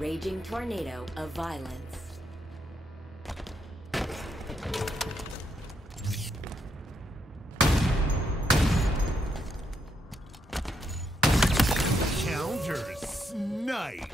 raging tornado of violence. Counter snipe.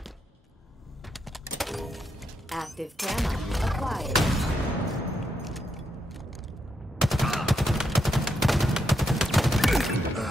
Active camo acquired.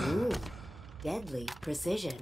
Ooh, deadly precision.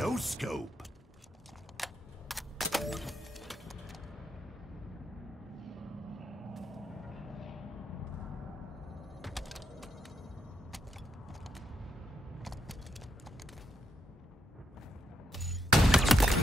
No scope.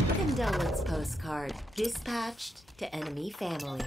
Condolence postcard dispatched to enemy family.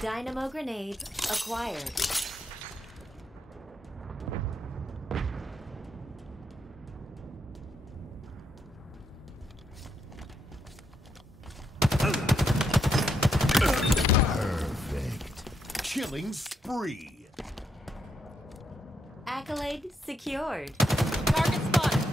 Dynamo grenades acquired. Perfect. Killing spree. Accolade secured. Target spotted.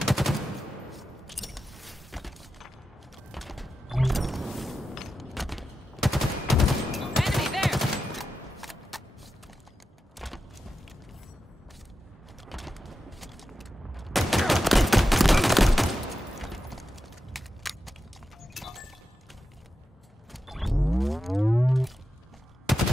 Enemy there.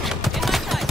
In my sight.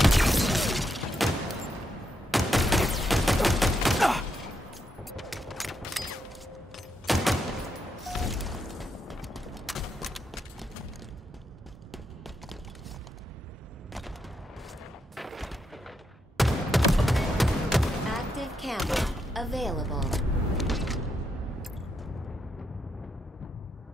Active camo available.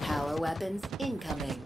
Power weapons incoming.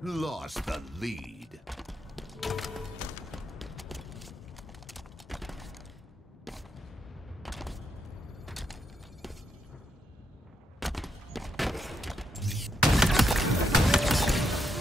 Lost the lead.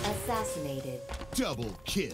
Assassinated. Double kill.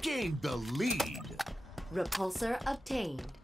Gained the lead. Repulsor obtained.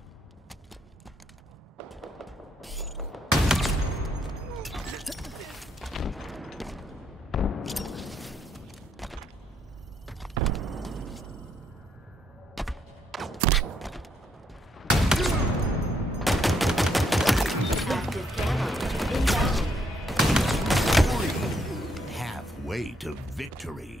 Halfway to victory.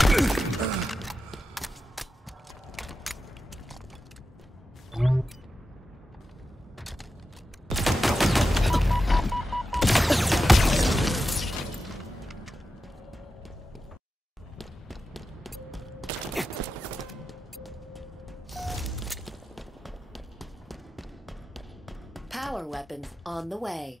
Power weapons on the way.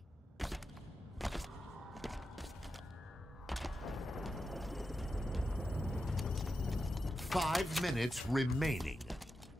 Five minutes remaining.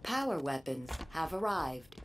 Power weapons have arrived.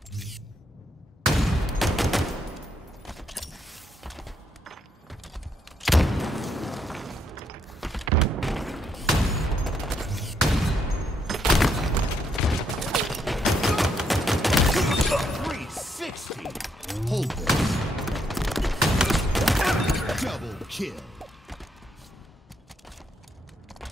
Kill.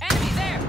Enemy there!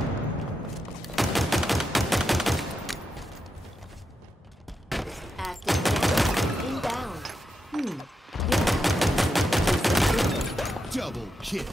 Active camo inbound. Hmm. Your active is improving. Double kill.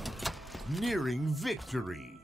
Nearing victory.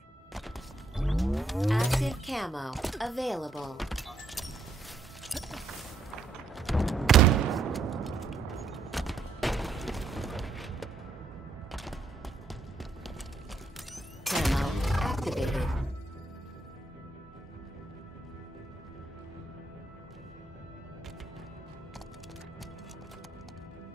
Active camo available.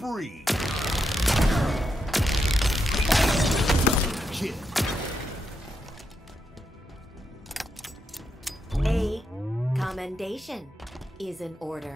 Spree. Kill. A commendation is in order.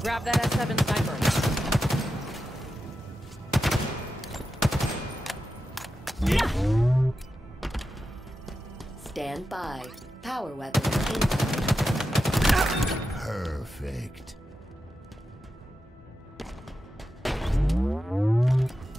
Grab that S7 sniper. Stand by. Power weapons incoming. Perfect.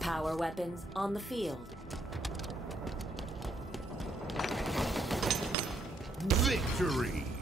Power weapons on the field. Victory.